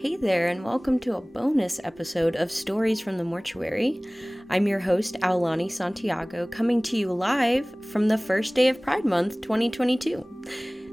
Hey there, and welcome to a bonus episode of Stories from the Mortuary. I'm your host, Aulani Santiago, coming to you live from the first day of Pride Month 2022.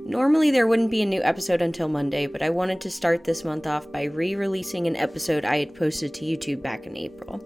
Normally, there wouldn't be a new episode until Monday, but I wanted to start this month off by re releasing an episode I had posted to YouTube back in April.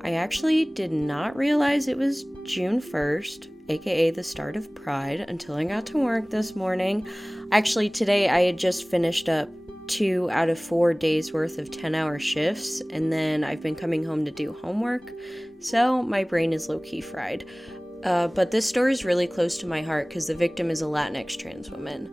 I actually did not realize it was June 1st, aka the start of Pride, until I got to work this morning. Actually, today I had just finished up two out of four days worth of 10 hour shifts, and then I've been coming home to do homework, so my brain is low key fried. Uh, but this story is really close to my heart because the victim is a Latinx trans woman.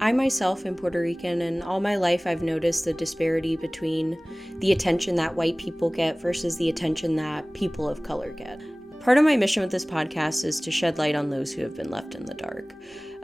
I myself am Puerto Rican, and all my life I've noticed the disparity between the attention that white people get versus the attention that people of color get. Part of my mission with this podcast is to shed light on those who have been left in the dark.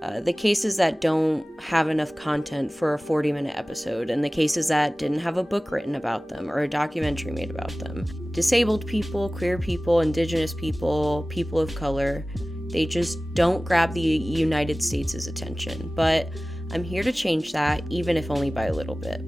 Uh, the cases that don't have enough content for a 40 minute episode, and the cases that didn't have a book written about them or a documentary made about them. Disabled people, queer people, indigenous people, people of color, they just don't grab the United States' attention. But I'm here to change that, even if only by a little bit.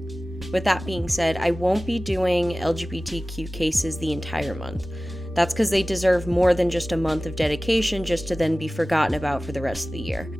With that being said, I won't be doing LGBTQ cases the entire month. That's because they deserve more than just a month of dedication just to then be forgotten about for the rest of the year.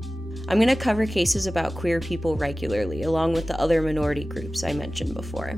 I'm going to cover cases about queer people regularly, along with the other minority groups I mentioned before.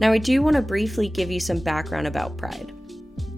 Now, I do want to briefly give you some background about Pride.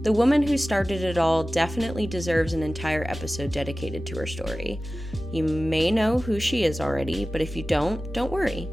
The woman who started it all definitely deserves an entire episode dedicated to her story. You may know who she is already, but if you don't, don't worry.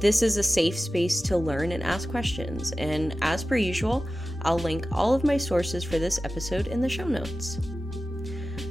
This is a safe space to learn and ask questions, and as per usual, I'll link all of my sources for this episode in the show notes.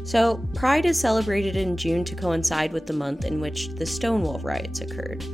So, Pride is celebrated in June to coincide with the month in which the Stonewall riots occurred.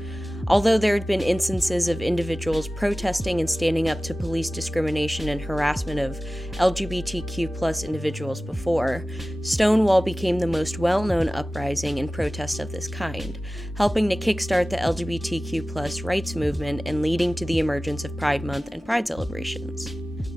Although there had been instances of individuals protesting and standing up to police discrimination and harassment of LGBTQ individuals before, Stonewall became the most well known uprising and protest of this kind, helping to kickstart the LGBTQ rights movement and leading to the emergence of Pride Month and Pride celebrations.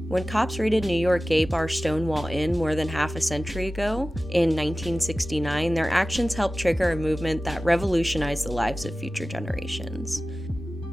When cops raided New York gay bar Stonewall Inn more than half a century ago, in 1969, their actions helped trigger a movement that revolutionized the lives of future generations.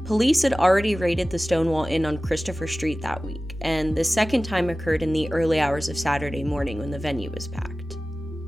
Police had already raided the Stonewall Inn on Christopher Street that week, and the second time occurred in the early hours of Saturday morning when the venue was packed.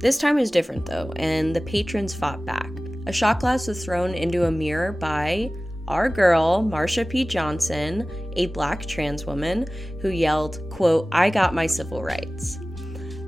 This time was different though, and the patrons fought back. A shot glass was thrown into a mirror by our girl, Marsha P. Johnson, a black trans woman, who yelled, quote, I got my civil rights.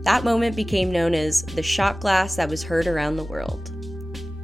That moment became known as the shot glass that was heard around the world.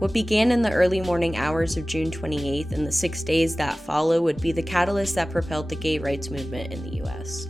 What began in the early morning hours of June 28th and the six days that follow would be the catalyst that propelled the gay rights movement in the US.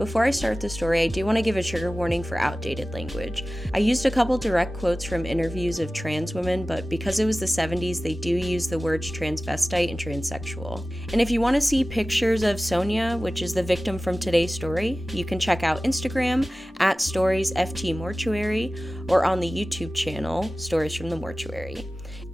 Before I start the story, I do want to give a trigger warning for outdated language. I used a couple direct quotes from interviews of trans women, but because it was the 70s, they do use the words transvestite and transsexual. And if you want to see pictures of Sonia, which is the victim from today's story, you can check out Instagram at storiesftmortuary or on the YouTube channel Stories from the Mortuary.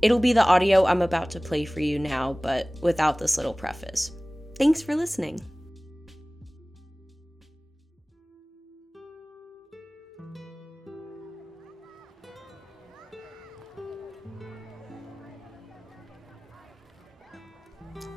It'll be the audio I'm about to play for you now, but without this little preface. Thanks for listening.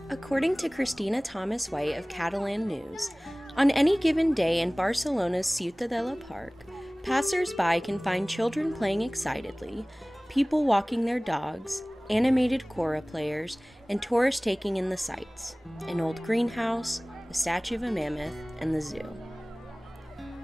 According to Christina Thomas White of Catalan News, on any given day in Barcelona's Ciutadella Park, passers-by can find children playing excitedly, people walking their dogs, animated kora players, and tourists taking in the sights an old greenhouse, a statue of a mammoth, and the zoo.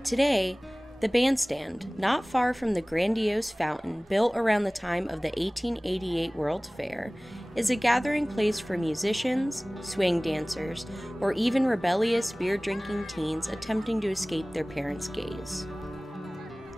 Today, the bandstand, not far from the grandiose fountain built around the time of the 1888 World's Fair, is a gathering place for musicians, swing dancers, or even rebellious beer drinking teens attempting to escape their parents' gaze.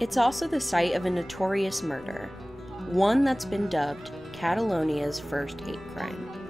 It's also the site of a notorious murder, one that's been dubbed Catalonia's first hate crime.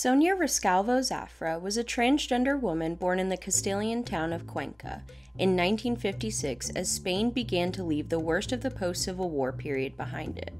Sonia Rescalvo Zafra was a transgender woman born in the Castilian town of Cuenca in 1956 as Spain began to leave the worst of the post Civil War period behind it.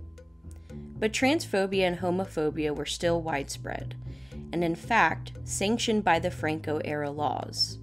But transphobia and homophobia were still widespread. and in fact, sanctioned by the Franco era laws.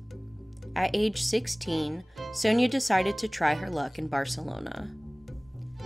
At age 16, Sonia decided to try her luck in Barcelona.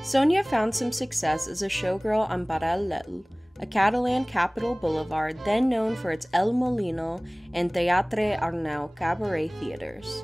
Sonia found some success as a showgirl on Paral·lel, a Catalan capital boulevard then known for its El Molino and Teatre Arnau cabaret theaters.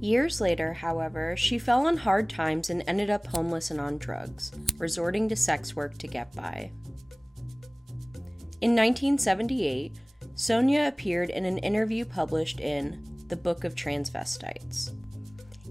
Years later, however, she fell on hard times and ended up homeless and on drugs, resorting to sex work to get by. In 1978, Sonia appeared in an interview published in The Book of Transvestites.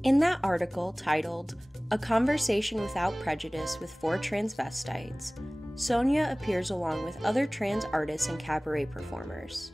In that article, titled A Conversation Without Prejudice with Four Transvestites, Sonia appears along with other trans artists and cabaret performers.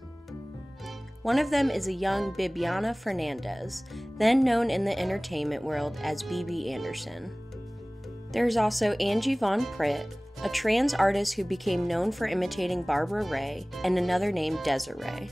One of them is a young Bibiana Fernandez, then known in the entertainment world as Bibi Anderson. There's also Angie Von Pritt, a trans artist who became known for imitating Barbara Rey, and another named Desiree.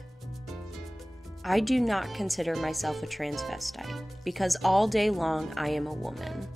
I do not consider myself a transvestite because all day long I am a woman.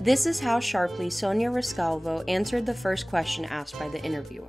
This is how sharply Sonia Rescalvo answered the first question asked by the interviewer.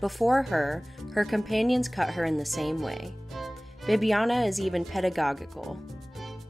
Before her, her companions cut her in the same way. Bibiana is even pedagogical.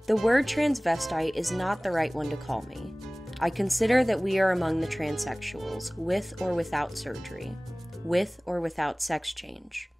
The word transvestite is not the right one to call me. I consider that we are among the transsexuals, with or without surgery, with or without sex change.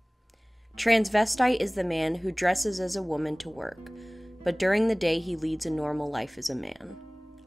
Transvestite is the man who dresses as a woman to work, but during the day he leads a normal life as a man.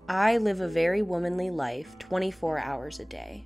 I live a very womanly life 24 hours a day.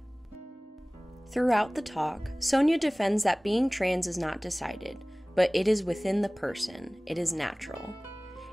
Throughout the talk, Sonia defends that being trans is not decided, but it is within the person, it is natural.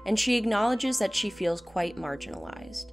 And she acknowledges that she feels quite marginalized.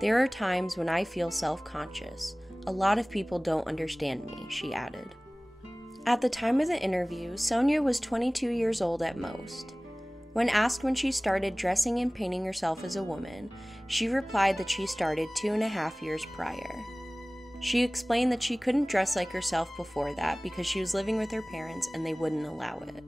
There are times when I feel self conscious. A lot of people don't understand me, she added. At the time of the interview, Sonia was 22 years old at most. When asked when she started dressing and painting herself as a woman, she replied that she started two and a half years prior. She explained that she couldn't dress like herself before that because she was living with her parents and they wouldn't allow it.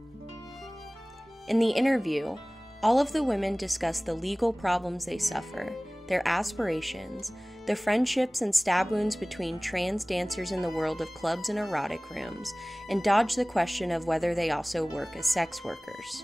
In the interview, all of the women discussed the legal problems they suffer, their aspirations, the friendships and stab wounds between trans dancers in the world of clubs and erotic rooms, and dodged the question of whether they also work as sex workers.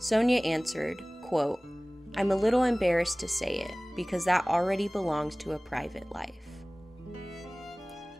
Sonia answered, quote, I'm a little embarrassed to say it because that already belongs to a private life.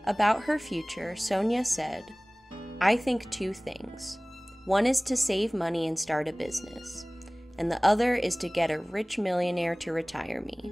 About her future, Sonia said, I think two things. One is to save money and start a business, and the other is to get a rich millionaire to retire me.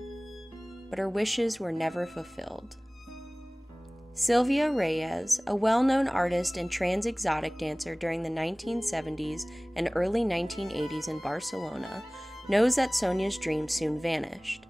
But her wishes were never fulfilled. Sylvia Reyes, a well known artist and trans exotic dancer during the 1970s and early 1980s in Barcelona, knows that Sonia's dream soon vanished.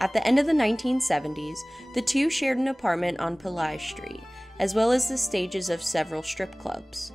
At the end of the 1970s, the two shared an apartment on Pelai Street, as well as the stages of several strip clubs.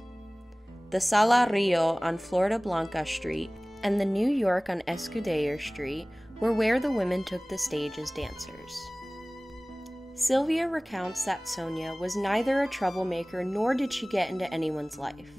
The Sala Rio on Floridablanca Street and the New York on Escudero Street were where the women took the stage as dancers. Sylvia recounts that Sonia was neither a troublemaker nor did she get into anyone's life.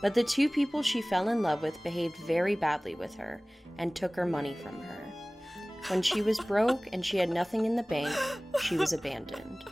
But the two people she fell in love with behaved very badly with her and took her money from her. When she was broke and she had nothing in the bank, she was abandoned.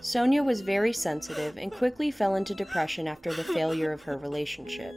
Sonia was very sensitive and quickly fell into depression after the failure of her relationship,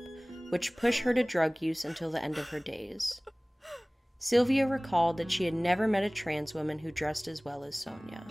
which pushed her to drug use until the end of her days. Sylvia recalled that she had never met a trans woman who dressed as well as Sonia.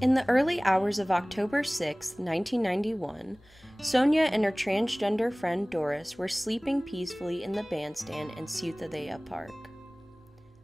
In the early hours of October 6, 1991, Sonia and her transgender friend Doris were sleeping peacefully in the bandstand in Ciutadella Park.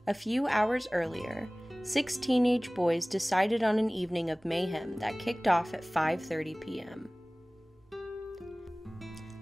A few hours earlier, six teenage boys decided on an evening of mayhem that kicked off at 5:30 p.m.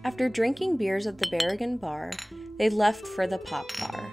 After drinking beers at the Berrigan bar, they left for the pop bar.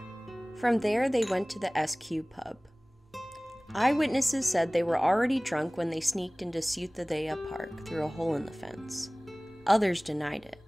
From there, they went to the SQ pub. Eyewitnesses said they were already drunk when they sneaked into Ciutadella Park through a hole in the fence. Others denied it.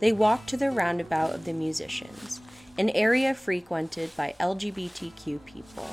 They walked to the roundabout of the musicians, an area frequented by LGBTQ people,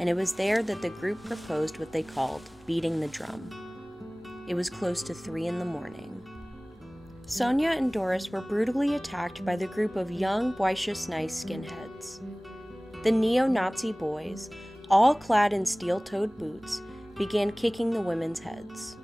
and it was there that the group proposed what they called beating the drum. It was close to three in the morning. Sonia and Doris were brutally attacked by the group of young, boisterous, nice skinheads. The neo Nazi boys, all clad in steel toed boots, began kicking the women's heads.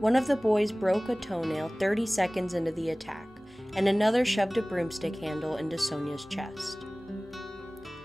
One of the boys broke a toenail 30 seconds into the attack, and another shoved a broomstick handle into Sonia's chest.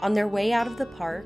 On their way out of the park,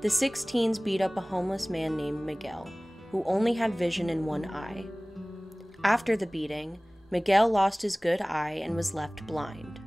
the six teens beat up a homeless man named Miguel, who only had vision in one eye. After the beating, Miguel lost his good eye and was left blind.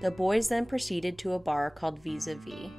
The boys then proceeded to a bar called Vis a Vis.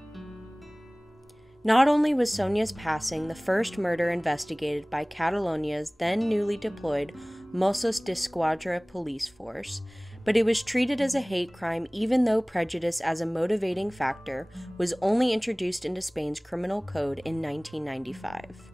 Not only was Sonia's passing the first murder investigated by Catalonia's then newly deployed Mossos d'Esquadra police force, but it was treated as a hate crime even though prejudice as a motivating factor was only introduced into Spain's criminal code in 1995.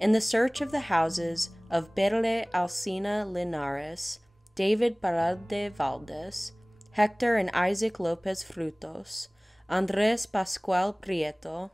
In the search of the houses of Berle Alcina Linares, David Barralde Valdes, Hector and Isaac Lopez Frutos, Andres Pascual Prieto,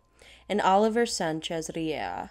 and Oliver Sanchez Riera.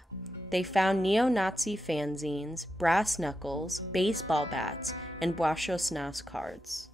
They found neo Nazi fanzines, brass knuckles, baseball bats, and Boixos Nois cards.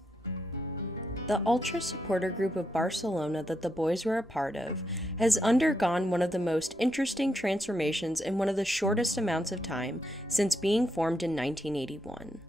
The ultra supporter group of Barcelona that the boys were a part of has undergone one of the most interesting transformations in one of the shortest amounts of time since being formed in 1981.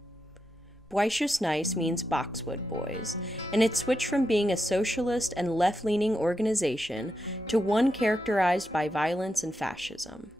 Boixos Nois means Boxwood Boys, and it switched from being a socialist and left leaning organization to one characterized by violence and fascism.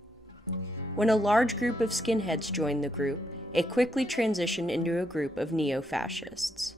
When a large group of skinheads joined the group, it quickly transitioned into a group of neo fascists.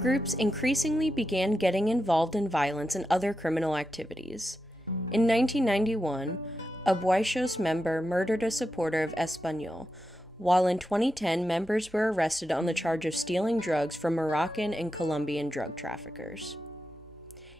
Groups increasingly began getting involved in violence and other criminal activities. In 1991, a Boixos member murdered a supporter of Espanyol, while in 2010, members were arrested on the charge of stealing drugs from Moroccan and Colombian drug traffickers.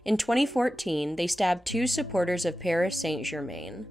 In 2014, they stabbed two supporters of Paris Saint Germain.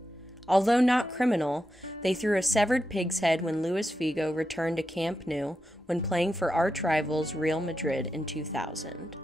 Although not criminal, they threw a severed pig's head when Luis Figo returned to Camp Nou when playing for arch rivals Real Madrid in 2000.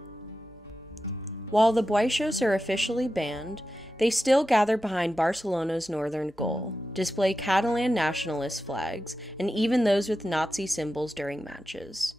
While the Boixos are officially banned, they still gather behind Barcelona's northern goal, display Catalan nationalist flags, and even those with Nazi symbols during matches.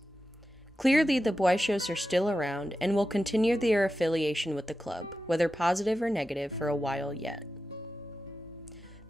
Clearly, the Boixos are still around and will continue their affiliation with the club, whether positive or negative, for a while yet.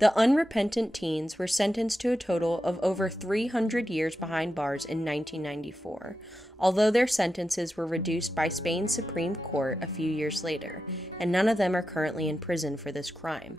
The unrepentant teens were sentenced to a total of over 300 years behind bars in 1994, although their sentences were reduced by Spain's Supreme Court a few years later, and none of them are currently in prison for this crime.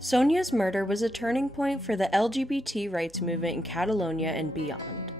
Sonia's murder was a turning point for the LGBT rights movement in Catalonia and beyond.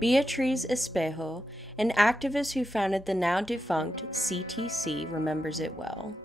Beatriz Espejo, an activist who founded the now defunct CTC, remembers it well.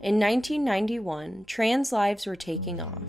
In 1991, trans lives were taking off.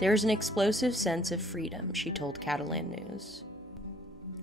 There is an explosive sense of freedom, she told Catalan News.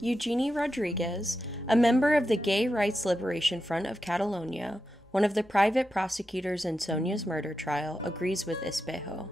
Eugeni Rodriguez, a member of the Gay Rights Liberation Front of Catalonia, one of the private prosecutors in Sonia's murder trial, agrees with Espejo.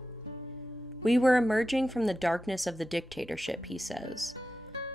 We were emerging from the darkness of the dictatorship, he says.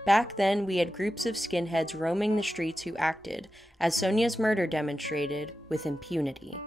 Back then, we had groups of skinheads roaming the streets who acted, as Sonia's murder demonstrated, with impunity.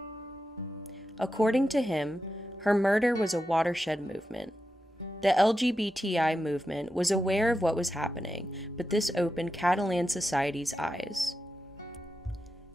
According to him, her murder was a watershed movement. The LGBTI movement was aware of what was happening, but this opened Catalan society's eyes.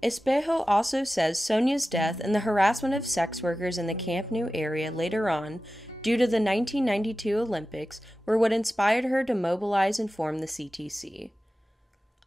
Espejo also says Sonia's death and the harassment of sex workers in the Camp Nou area later on, due to the 1992 Olympics, were what inspired her to mobilize and form the CTC.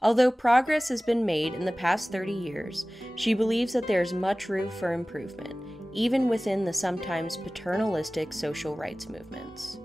Although progress has been made in the past 30 years, she believes that there is much room for improvement, even within the sometimes paternalistic social rights movements.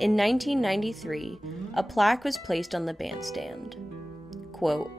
In 1993, a plaque was placed on the bandstand. Quote,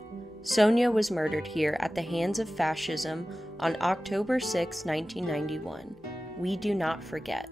Sonia was murdered here at the hands of fascism on October 6, 1991. We do not forget.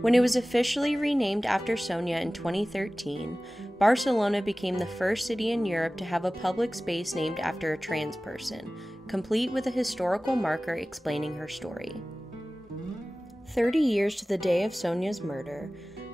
When it was officially renamed after Sonia in 2013, Barcelona became the first city in Europe to have a public space named after a trans person, complete with a historical marker explaining her story. 30 years to the day of Sonia's murder,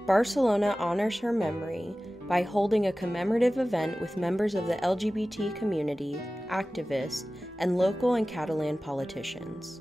Barcelona honors her memory by holding a commemorative event with members of the LGBT community, activists, and local and Catalan politicians.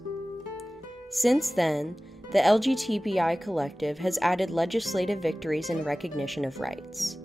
Since then, the LGBTI collective has added legislative victories in recognition of rights.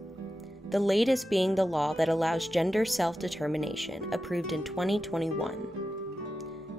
The latest being the law that allows gender self determination, approved in 2021.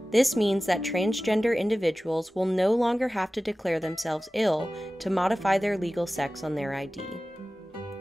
This means that transgender individuals will no longer have to declare themselves ill to modify their legal sex on their ID.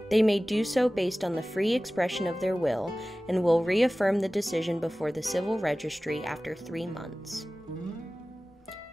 They may do so based on the free expression of their will and will reaffirm the decision before the civil registry after three months.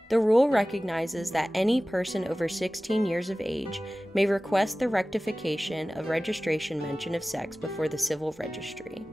The rule recognizes that any person over 16 years of age may request the rectification of registration mention of sex before the civil registry.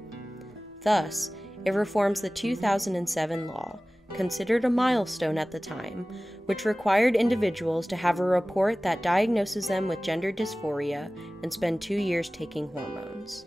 Thus, it reforms the 2007 law, considered a milestone at the time, which required individuals to have a report that diagnoses them with gender dysphoria and spend two years taking hormones.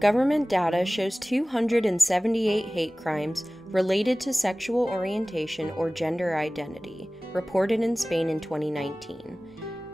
Government data shows 278 hate crimes related to sexual orientation or gender identity reported in Spain in 2019,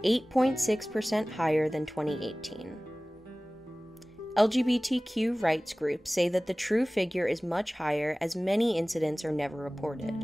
8.6% higher than 2018. LGBTQ rights groups say that the true figure is much higher as many incidents are never reported.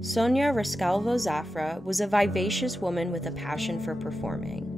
Sonia Rescalvo Zafra was a vivacious woman with a passion for performing.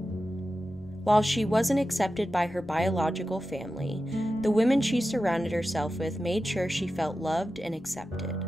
While she wasn't accepted by her biological family, the women she surrounded herself with made sure she felt loved and accepted.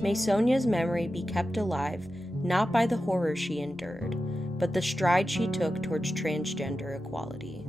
May Sonia's memory be kept alive not by the horror she endured, but the stride she took towards transgender equality.